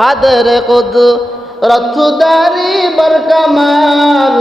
হাদের কুদ। রথুদারি বরকামাল।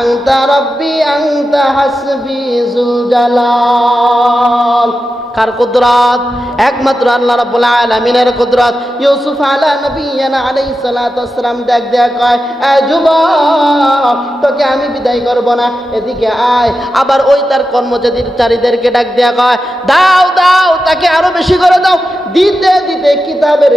আংতা রব্বি, আংতা হাসবি জুল জালাল কার কুদরত? একমাত্র আল্লাহ রাব্বুল আলামিনের কুদরত। ইউসুফ আলা নবিয়ানা আলাইহিস সালাতু ওয়াসসালাম দেখ দেখ কয়, এ যুবক, তোকে আমি বিদায় করব না। এদিকে আয়। আবার ওই তার কর্মচারীদেরকে ডাক দেয়া কয়, দাও দাও, তাকে আরও বেশি করে দাও। দিতে দিতে কিতাবের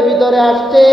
ভিতরে আসছে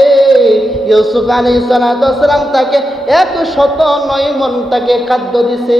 ইউসুফ আলাইহিস সালাতু ওয়াসসালাম তাকে এক শত নয় মন তাকে খাদ্য দিছে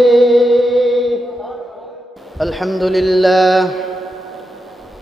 আলহামদুলিল্লাহ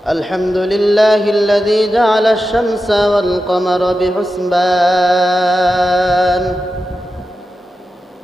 الحمد لله الذي جعل الشمس والقمر بحسبان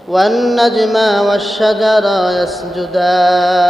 والنجم والشجر يسجدان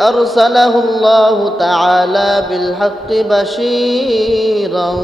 أرسله الله تعالى بالحق بشيرا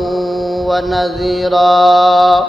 ونذيرا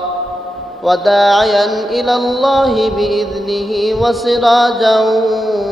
وداعيا إلى الله بإذنه وسراجا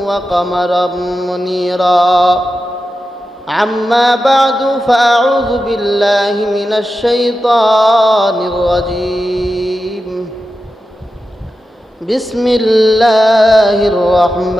وقمرا منيرا. عما بعد فأعوذ بالله من الشيطان الرجيم. بسم الله الرحمن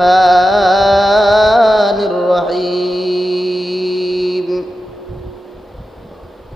الرحيم.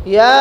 يا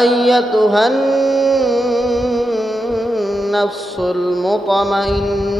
أيتها النفس المطمئنة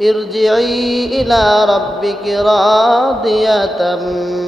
ارجعي إلى ربك راضية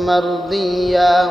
مرضية.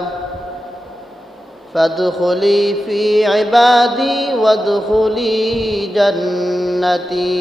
فادخلي في عبادي وادخلي جنتي.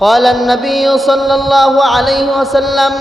قال النبي صلى الله عليه وسلم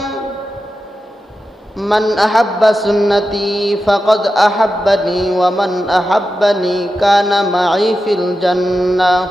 من أحب سنتي فقد أحبني ومن أحبني كان معي في الجنة.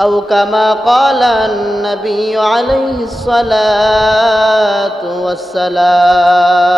أو كما قال النبي عليه الصلاة والسلام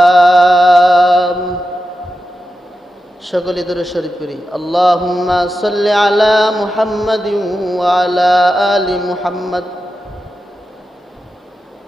সকলে দূরে শরীফ করি আল্লাহুম্মা সাল্লি আলা মুহাম্মাদিন ওয়া আলা আলি মুহাম্মাদ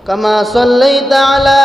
كما صليت على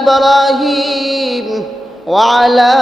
إبراهيم وعلى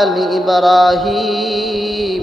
آل إبراهيم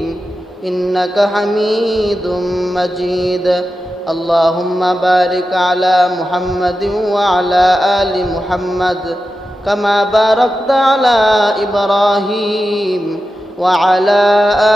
إنك حميد مجيد اللهم بارك على محمد وعلى آل محمد كما باركت على إبراهيم وعلى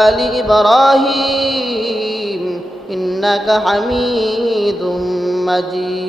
آل إبراهيم إنك حميد مجيد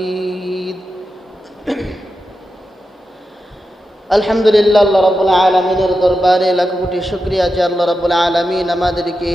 আলহামদুলিল্লাহ আল্লাহ রব্বুল আলমিনের দরবারে লাখ কোটি শুক্রিয়া যে আল্লাহ রব্বুল আলমিন আমাদেরকে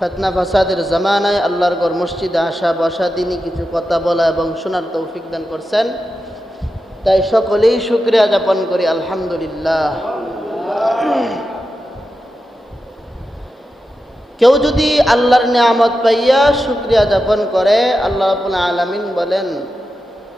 ফতনা ফাসাদের জামানায় আল্লাহর গড় মসজিদে আসা বসা তিনি কিছু কথা বলা এবং শোনার তৌফিক দান করছেন। তাই সকলেই শুক্রিয়া যাপন করি, আলহামদুলিল্লাহ। কেউ যদি আল্লাহর নিয়ামত পাইয়া শুক্রিয়া যাপন করে, আল্লাহ আলমিন বলেন,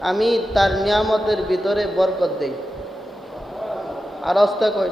আমি তার নিয়ামতের ভিতরে বরকত দেই। আর অস্তে কই?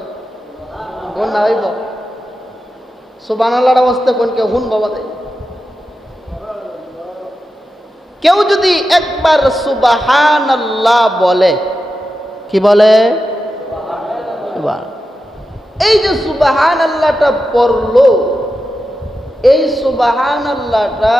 না হইব। সুবান অবস্থা কোন কেউ হুন বাবা দেয়। কেউ যদি একবার সুবাহান বলে, কি বলে। এই যে সুবাহান আল্লাহটা পড়ল, এই সুবাহান আল্লাহটা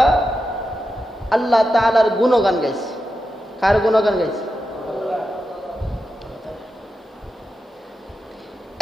আল্লাহ তালার গুণগান গাইছে। কার গুণগান গাইছে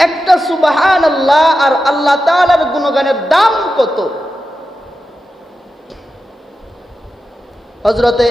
একটা সুবাহান আল্লাহ আর আল্লাহ তাআলার গুণগানের দাম কত? হজরতে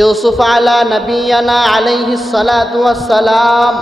ইউসুফ আলা নবিয়ানা আলাইহি সালাম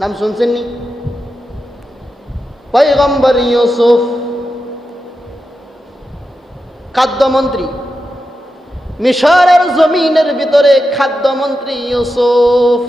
নাম পয়গম্বর ইউসুফ, খাদ্যমন্ত্রী, মিশরের জমিনের ভিতরে খাদ্যমন্ত্রী ইউসুফ।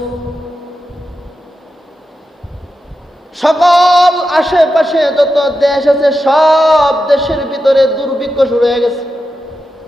সকল আশেপাশে যত দেশ আছে, সব দেশের ভিতরে দুর্ভিক্ষ শুরু হয়ে গেছে।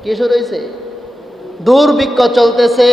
কি শুরু হয়েছে? দুর্ভিক্ষ চলতেছে।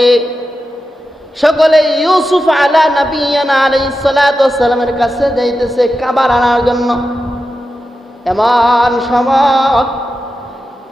সকলে ইউসুফ আলা নবিয়ানা আলাইহিস সালাতু সালামের কাছে যাইতেছে কাবার আনার জন্য। এমন সময়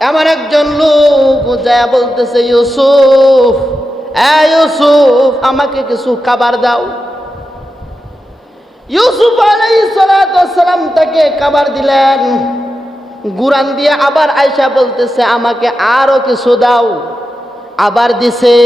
এমন একজন লোক যায় বলতেছে, ইউসুফ, এ ইউসুফ, আমাকে কিছু খাবার দাও। ইউসুফ আলাইসালাম তাকে খাবার দিলেন। গুরান দিয়ে আবার আয়সা বলতেছে, আমাকে আরও কিছু দাও। আবার দিছে।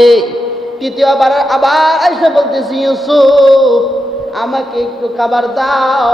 তৃতীয়বার আবার আয়সা বলতেছে, ইউসুফ, আমাকে একটু খাবার দাও,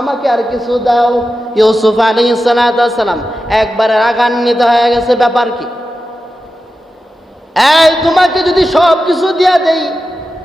আমাকে আর কিছু দাও। ইউসুফ আলী সালাম একবারে রাগান্বিত হয়ে গেছে, ব্যাপার কি? এই, তোমাকে যদি সব কিছু দিয়া দেই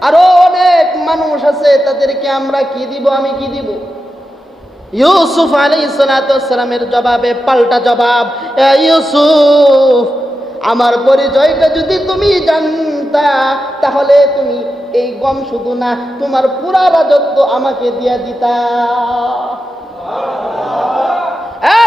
আরও অনেক মানুষ আছে, তাদেরকে আমরা কি দিব, আমি কি দিব? ইউসুফ আলী সালামের জবাবে পাল্টা জবাব ইউসুফ, আমার পরিচয়টা যদি তুমি জানতা, তাহলে তুমি এই গম শুধু না তোমার পুরা রাজত্ব আমাকে দিয়া দিতা।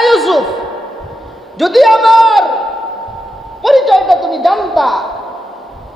ইউসুফ, যদি আমার পরিচয়টা তুমি জানতা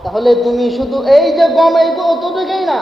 তাহলে তুমি শুধু এই যে গম এই অতটুকুই না।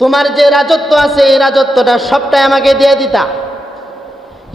তোমার যে রাজত্ব আছে, এই রাজত্বটা সবটাই আমাকে দিয়ে দিতা।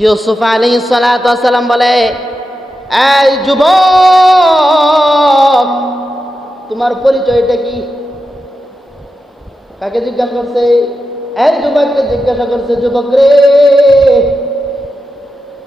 ইউসুফ আলী সালাম বলে, এই যুবক, তোমার পরিচয়টা কি? কাকে জিজ্ঞাসা করছে? এই যুবককে জিজ্ঞাসা করছে, যুবক রে,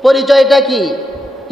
পরিচয়টা কি?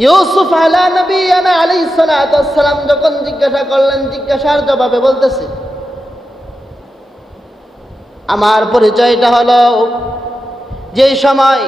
ইউসুফ আলা নবী আলী সালাম যখন জিজ্ঞাসা করলেন, জিজ্ঞাসার জবাবে বলতেছে, আমার পরিচয়টা হলো যেই সময়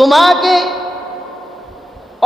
তোমাকে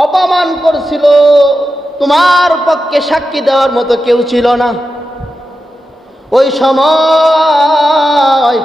অপমান করছিল, তোমার পক্ষে সাক্ষী দেওয়ার মতো কেউ ছিল না। ওই সময়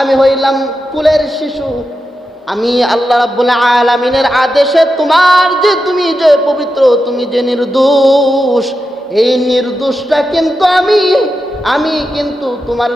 আমি হইলাম কুলের শিশু। আমি আল্লাহ রাব্বুল আলামিনের আদেশে তোমার যে তুমি যে পবিত্র, তুমি যে নির্দোষ, এই নির্দোষটা কিন্তু আমি আমি কিন্তু তোমার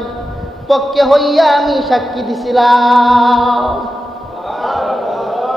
পক্ষে হইয়া আমি সাক্ষী দিছিলাম।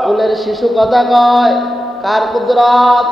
কুলের শিশু কথা কয়, কার কুদরত?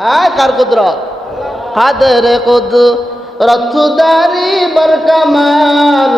হ্যাঁ কার কুদরত? কাদের কুদ রথুদারি বরকমাল।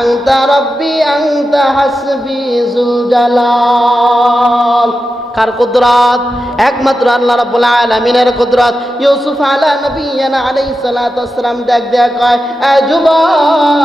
আংতা রব্বি, আংতা হাসবি জুলজালাল। কার কুদরত? একমাত্র আল্লাহ রাব্বুল আলামিনের কুদরত। ইউসুফ আলা নবিয়ানা আলাইহিস সালাতু ওয়াসসালাম দেখ দেখ কয়, এ যুবক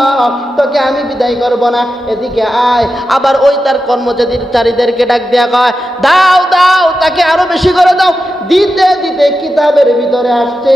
আমি বিদায় করব না। এদিকে আয়। আবার ওই তার কর্মচারীদেরকে ডাক দেয়া কয়, দাও দাও, তাকে আরও বেশি করে দাও। দিতে দিতে কিতাবের ভিতরে আসছে।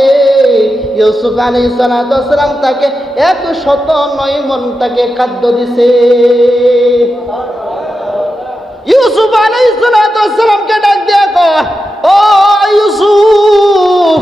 ইউসুফ সালাতু ওয়াসসালাম তাকে এক শত নয় মন তাকে খাদ্য দিছে। ইউসুফ আলী আলাইসালামকে ডাক দিয়া কয়, ও ইউসুফ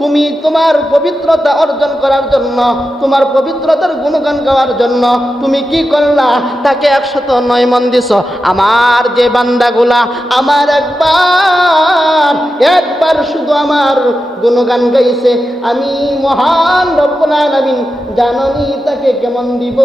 তুমি তোমার পবিত্রতা অর্জন করার জন্য, তোমার পবিত্রতার গুণগান গাওয়ার জন্য, তুমি কি করলা? তাকে একশত নয় মন দিছ। আমার যে বান্দাগুলা, আমার একবার একবার শুধু আমার গুণগান গাইছে। আমি মহান রব্বুল আলামিন, জাননি তাকে কেমন দিব?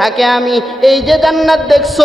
তাকে আমি এই যে জান্নাত দেখছ,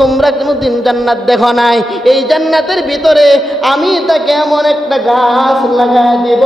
তোমরা কোনোদিন জান্নাত দেখো নাই। এই জান্নাতের ভিতরে আমি তাকে এমন একটা গাছ লাগাই দেব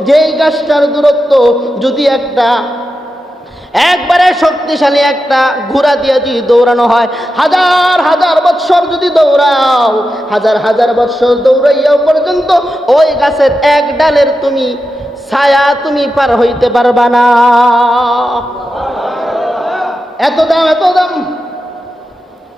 যেই গাছটার দূরত্ব যদি একটা, একবারে শক্তিশালী একটা ঘোড়া দিয়ে যদি দৌড়ানো হয়, হাজার হাজার বৎসর যদি দৌড়াও, হাজার হাজার বৎসর দৌড়াইয়াও পর্যন্ত ওই গাছের এক ডালের তুমি ছায়া তুমি পার হইতে পারবা না। এত দাম এত দাম।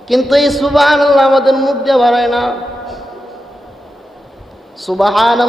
কিন্তু এই সুবাহ আমাদের মুখ দিয়ে বাড়ায় না। সুবাহান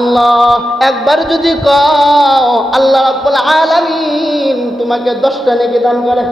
একবার যদি কও, আল্লাহ রাব্বুল আলামিন তোমাকে দশটা নেকি দান করে।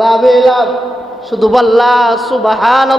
লাভে লাভ। শুধু বললা সুবাহান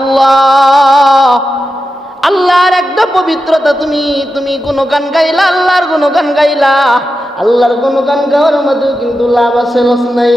আল্লাহর একটা পবিত্রতা তুমি তুমি কোনো গান গাইলা, আল্লাহর কোনো গান গাইলা। আল্লাহর কোনো গান গাওয়ার মধ্যে কিন্তু লাভ আছে, লস নাই।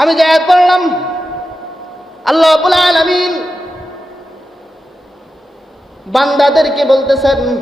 আমি যাই পড়লাম আল্লাহ আলামিন বান্দাদেরকে বলতেছেন,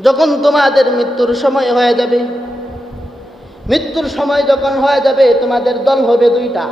যখন তোমাদের মৃত্যুর সময় হয়ে যাবে, মৃত্যুর সময় যখন হয়ে যাবে, তোমাদের দল হবে দুইটা।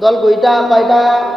দল কইটা কয়টা?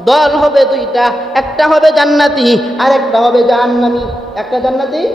দল হবে দুইটা। একটা হবে জান্নাতি আর একটা হবে জাহান্নামি। একটা জান্নাতি?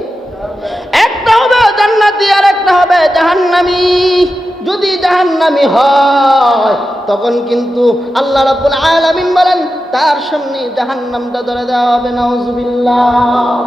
একটা হবে জান্নাতি আর একটা হবে জাহান্নামি। যদি জাহান্নামি হয়, তখন কিন্তু আল্লাহ রাব্বুল আলামিন বলেন, তার সামনে জাহান্নামটা ধরে দেওয়া হবে, নাউজুবিল্লাহ।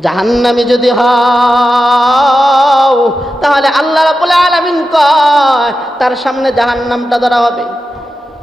জাহান্নামি যদি হও তাহলে আল্লাহ রাব্বুল আলামিন কয়, তার সামনে জাহান্নামটা ধরা হবে।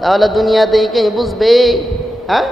তাহলে দুনিয়াতেই কে বুঝবে হ্যাঁ?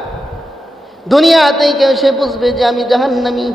দুনিয়াতেই কেউ সে বুঝবে যে আমি জাহান্নামি।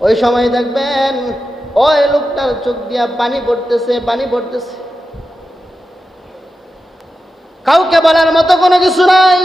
ওই সময় দেখবেন ওই লোকটার চোখ দিয়া পানি পড়তেছে পানি পড়তেছে। কাউকে বলার মতো কোনো কিছু নাই।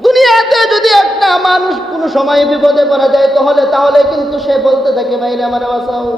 দুনিয়াতে যদি একটা মানুষ কোনো সময় বিপদে পড়া যায়, তাহলে তাহলে কিন্তু সে বলতে থাকে বাইরে আমার বাঁচাও।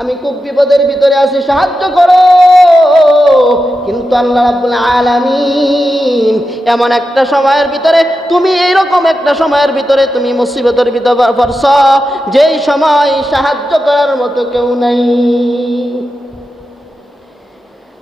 আমি খুব বিপদের ভিতরে আছি, সাহায্য করো। কিন্তু আল্লাহ রাব্বুল আলামিন এমন একটা সময়ের ভিতরে, তুমি এইরকম একটা সময়ের ভিতরে তুমি মুসিবতের ভিতরে পড়ছ, যেই সময় সাহায্য করার মতো কেউ নাই।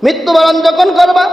মৃত্যুবরণ যখন করবা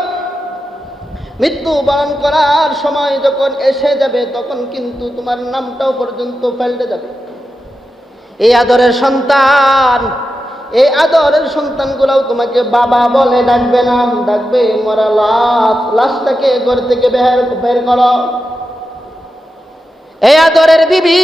মৃত্যু বরণ করার সময় যখন এসে যাবে, তখন কিন্তু তোমার নামটাও পর্যন্ত পাল্টে যাবে। এই আদরের সন্তান এই আদরের সন্তানগুলোও তোমাকে বাবা বলে ডাকবে না, ডাকবে মরা লাশ, লাশটাকে ঘর থেকে বের বের করো। এই আদরের বিবি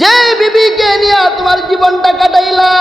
যে বিবিকে নিয়ে তোমার জীবনটা কাটাইলা,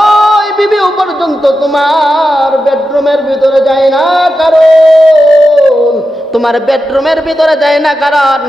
ওই বিবি পর্যন্ত তোমার বেডরুমের ভিতরে যায় না কারণ, তোমার বেডরুমের ভিতরে যায় না কারণ,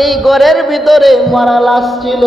এই ঘরের ভিতরে মরা লাশ ছিল।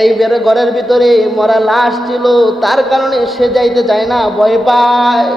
এই বের ঘরের ভিতরে মরা লাশ ছিল, তার কারণে সে যাইতে চায় না, ভয় পায়।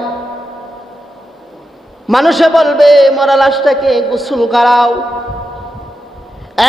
মানুষে বলবে, মরা লাশটাকে গোসল করাও।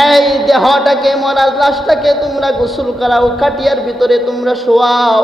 এই দেহটাকে, মরা লাশটাকে তোমরা গোসল করাও কাটিয়ার ভিতরে তোমরা শোয়াও।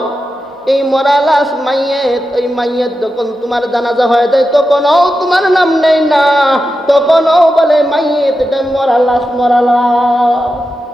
এই মরা লাশ মাইয়েত এই মাইয়েত যখন তোমার জানাজা হয়ে যায়, তখনও তোমার নাম নেই না, তখনও বলে মাইয়েত এটা মরা লাশ মরা লাশ।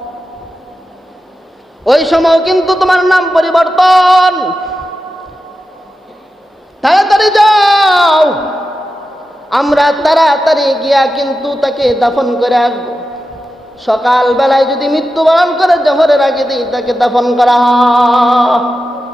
ওই সময় কিন্তু তোমার নাম পরিবর্তন। তাড়াতাড়ি যাও। আমরা তাড়াতাড়ি গিয়া কিন্তু তাকে দাফন করে আসব। সকালবেলায় যদি মৃত্যুবরণ করে জহরের আগে দিই, তাকে দাফন করা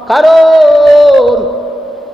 কারণ,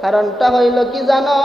কারণটা হইল কি জানো?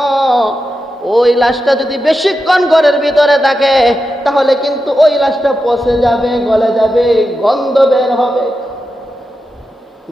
ওই লাশটা যদি বেশিক্ষণ ঘরের ভিতরে থাকে, তাহলে কিন্তু ওই লাশটা পচে যাবে, গলে যাবে, গন্ধ বের হবে।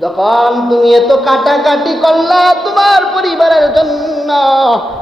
যখন তুমি এত কাটাকাটি করলা তোমার পরিবারের জন্য,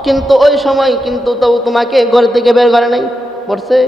কিন্তু ওই সময় কিন্তু তো তোমাকে ঘর থেকে বের করে নাই, পড়ছে।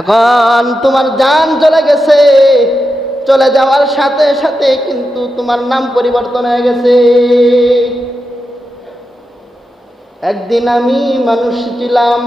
এখন তোমার জান চলে গেছে, চলে যাওয়ার সাথে সাথে কিন্তু তোমার নাম পরিবর্তন হয়ে গেছে। একদিন আমি মানুষ ছিলাম,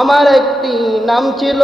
আমার একটি নাম ছিল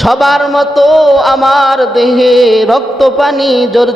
সবার মতো আমার দেহে রক্ত পানি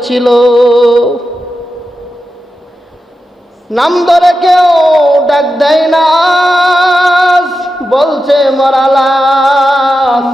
ছিল নাম ধরে কেউ ডাক দেয় না, বলছে, মরালাস,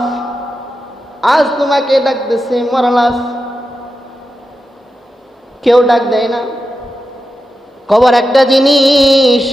আজ তোমাকে ডাকতেছে, মরালাস। কেউ ডাক দেয় না। খবর একটা জিনিস,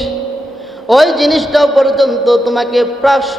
ওই জিনিসটাও পর্যন্ত তোমাকে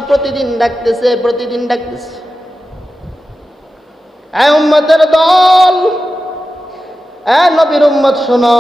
প্রতিদিন ডাকতেছে প্রতিদিন ডাকতেছে। উম্মতের দল নবীর উম্মত শোনো।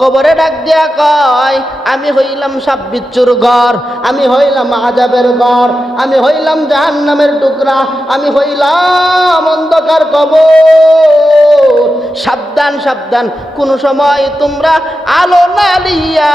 কবরে ডাক দিয়া কয়, আমি হইলাম সাপ বিচ্ছুর ঘর, আমি হইলাম আজাবের ঘর, আমি হইলাম জাহান্নামের টুকরা, আমি হইলাম অন্ধকার কবর। সাবধান সাবধান, কোন সময় তোমরা আলো না লইয়া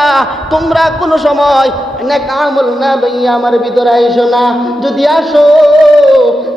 তোমরা কোন সময় নেক আমল না আমার ভিতরে আইসো না। যদি আসো,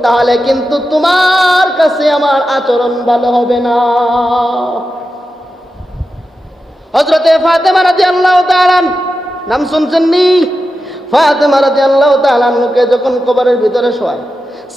তাহলে কিন্তু তোমার কাছে আমার আচরণ ভালো হবে না। হজরতে ফাতেমা রাজি আল্লাহ নাম শুনছেন নি? ফাতেমা রাজি আল্লাহ যখন কবরের ভিতরে শোয়ায়,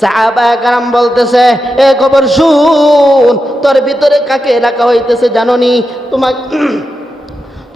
সাহাবা কারাম বলতেছে, এ খবর শুন, তোর ভিতরে কাকে রাখা হইতেছে জাননি তোমার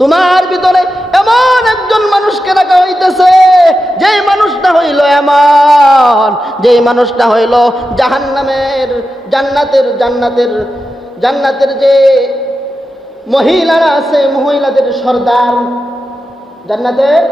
তোমার ভিতরে এমন একজন যেই মানুষটা হইল এমন, যেই মানুষটা হইল জাহান্নামের, জান্নাতের জান্নাতের জান্নাতের যে মহিলারা আছে, মহিলাদের সর্দার। জান্নাতের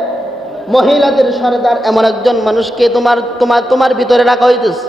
মহিলাদের সর্দার, এমন একজন মানুষকে তোমার তোমার তোমার ভিতরে রাখা হইতেছে।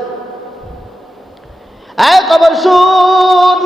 খবর শুন!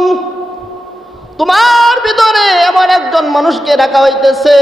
তোমার ভিতরে এমন একজন মানুষকে রাখা হইতেছে,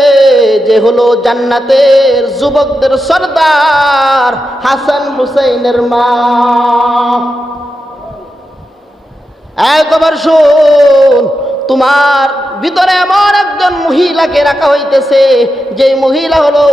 যে হলো জান্নাতের যুবকদের সর্দার হাসান হুসাইনের মা। একবার শুন তোমার ভিতরে এমন একজন মহিলাকে রাখা হইতেছে যে মহিলা হলো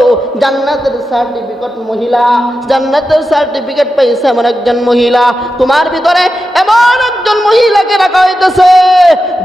জান্নাতের সার্টিফিকেট মহিলা। জান্নাতের সার্টিফিকেট পাইছে এমন একজন মহিলা। তোমার ভিতরে এমন একজন মহিলাকে রাখা হইতেছে,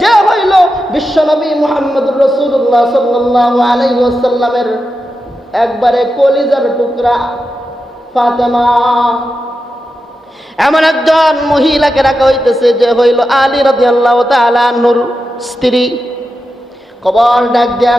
যে হইল বিশ্বনবী মুহাম্মদ রসুল্লাহ সাল্লাহ আলাইসাল্লামের একবারে কলিজার টুকরা ফাতেমা। এমন একজন মহিলাকে রাখা হইতেছে, যে হইল আলী রাজি আল্লাহ তালানুর স্ত্রী। কবর ডাক দিয়া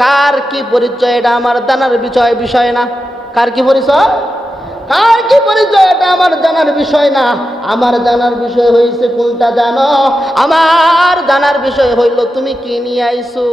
কার কি পরিচয় এটা আমার জানার বিষয় বিষয় না? কার কি পরিচয়? কার কি পরিচয় এটা আমার জানার বিষয় না? আমার জানার বিষয় হইছে কোনটা জানো? আমার জানার বিষয় হইল তুমি কি নিয়ে আইছো?